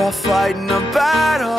We're all fighting a battle.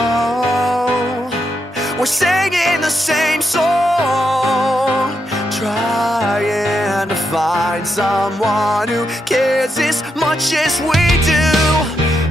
We're singing the same song. Trying to find someone who cares as much as we do.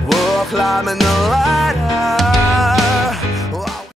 We're climbing the ladder.